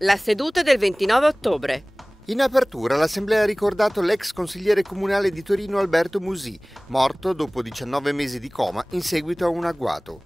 La seduta del 29 ottobre. In apertura l'Assemblea ha ricordato l'ex consigliere comunale di Torino Alberto Musi, morto dopo 19 mesi di coma in seguito a un agguato.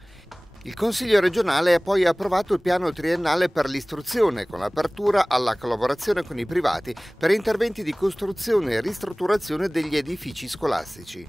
Il Consiglio regionale ha poi approvato il piano triennale per l'istruzione, con l'apertura alla collaborazione con i privati per interventi di costruzione e ristrutturazione degli edifici scolastici.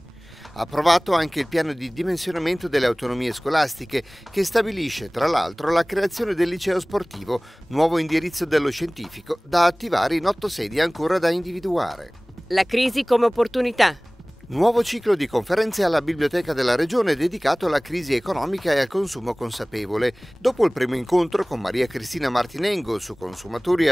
Approvato anche il piano di dimensionamento delle autonomie scolastiche che stabilisce tra l'altro la creazione del liceo sportivo, nuovo indirizzo dello scientifico da attivare in otto sedi ancora da individuare. La crisi come opportunità. Nuovo ciclo di conferenze alla Biblioteca della Regione dedicato alla crisi economica e al consumo consapevole. Dopo il primo incontro con Maria Cristina Martinengo su consumatori e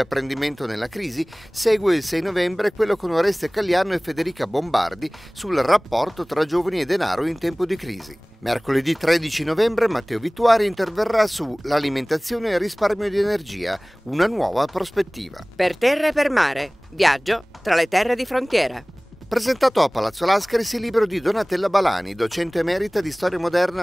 apprendimento nella crisi, segue il 6 novembre quello con Oreste Cagliano e Federica Bombardi sul rapporto tra giovani e denaro in tempo di crisi. Mercoledì 13 novembre Matteo Vittuari interverrà su l'alimentazione e risparmio di energia, una nuova prospettiva. Per terra e per mare. Viaggio tra le terre di frontiera. Presentato a Palazzo Lascaris il libro di Donatella Balani, docente emerita di storia moderna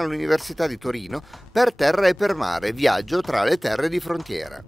all'Università di Torino, Per terra e per mare, viaggio tra le terre di frontiera.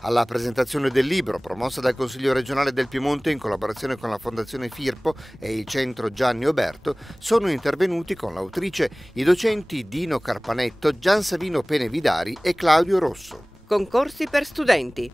Alla presentazione del libro, promossa dal Consiglio regionale del Piemonte in collaborazione con la Fondazione Firpo e il Centro Gianni Oberto, sono intervenuti con l'autrice i docenti Dino Carpanetto, Gian Savino Penevidari e Claudio Rosso. Concorsi per studenti.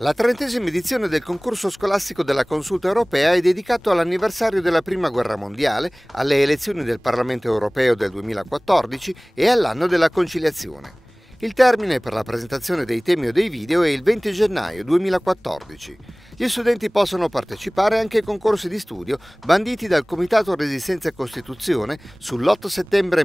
La trentesima edizione del concorso scolastico della Consulta europea è dedicato all'anniversario della Prima Guerra Mondiale, alle elezioni del Parlamento europeo del 2014 e all'anno della conciliazione. Il termine per la presentazione dei temi o dei video è il 20 gennaio 2014. Gli studenti possono partecipare anche ai concorsi di studio banditi dal Comitato Resistenza e Costituzione sull'8 settembre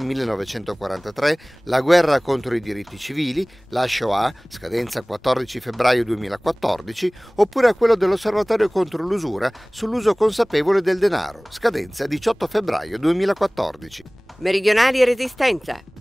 1943, la guerra contro i diritti civili, la Shoah, scadenza 14 febbraio 2014, oppure a quello dell'Osservatorio contro l'usura sull'uso consapevole del denaro, scadenza 18 febbraio 2014. Meridionali e Resistenza.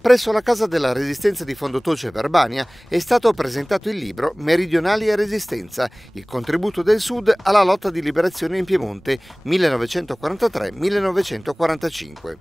Presso la Casa della Resistenza di Fondotoce Verbania è stato presentato il libro Meridionali e Resistenza, il contributo del Sud alla lotta di liberazione in Piemonte 1943-1945.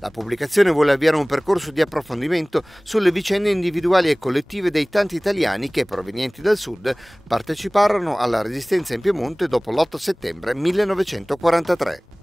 La pubblicazione vuole avviare un percorso di approfondimento sulle vicende individuali e collettive dei tanti italiani che, provenienti dal Sud, parteciparono alla resistenza in Piemonte dopo l'8 settembre 1943.